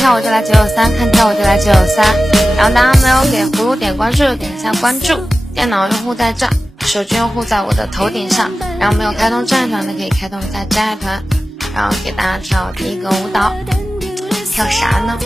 跳我就来九九三，看跳我就来九九三。然后大家没有给葫芦点关注的，点一下关注。电脑用户在这，手机用户在我的头顶上。然后没有开通战团的可以开通一下战团。然后给大家跳第一个舞蹈，跳啥呢？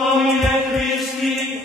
Domine Christi,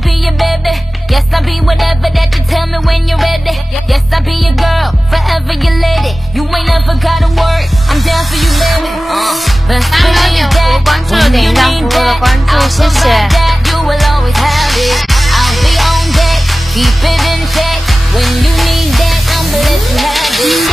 I'll be your baby. Yes, I'll be whatever that you tell me when you're ready. Yes, I'll be your girl, forever your lady. You ain't never gotta worry. I'm down for you, baby. Uh, but when you that, when you need that, I'll provide that. You will always have it. I'll be on deck, keep it in check. When you need that, I'ma let you have it.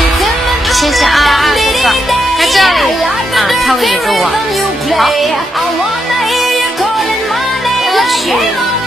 谢谢啊，这个在这里啊，他会也是我。好。曲。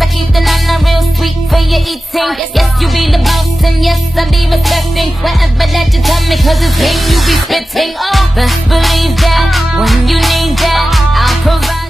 Something I'm not real sweet for your eating. Yes, you be the boss and yes, I be respecting Whatever that you tell me, cause it's game you be spitting. Oh, best believe that, uh-huh. when you need that, I'll provide.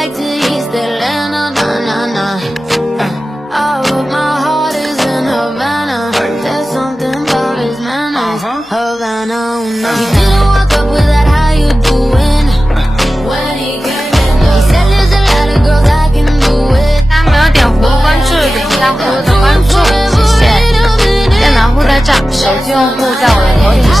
手机用户在我的头顶上，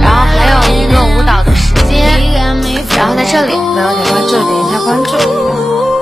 然后还有一个舞蹈的时间，然后在这里没有点关注，点一下关注。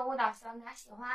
个舞蹈，希望大家喜欢。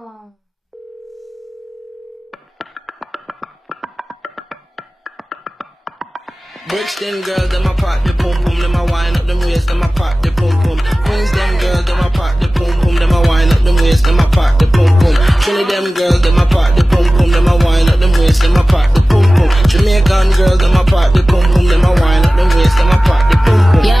Bricks them girls, them I pop the pum pum, them I wind up them waist, them I pop the pum pum. Queens them girls, them I pop the pum pum, them I wind up them waist, them I pop the pum pum. Trinity them girls, them I pop the pum pum, them I wind up them waist, them I pop the pum pum. Jamaican girls, them I pop the pum pum, them I wind up them waist, them I pop the pum pum. Yo,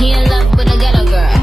he in love with a ghetto girl.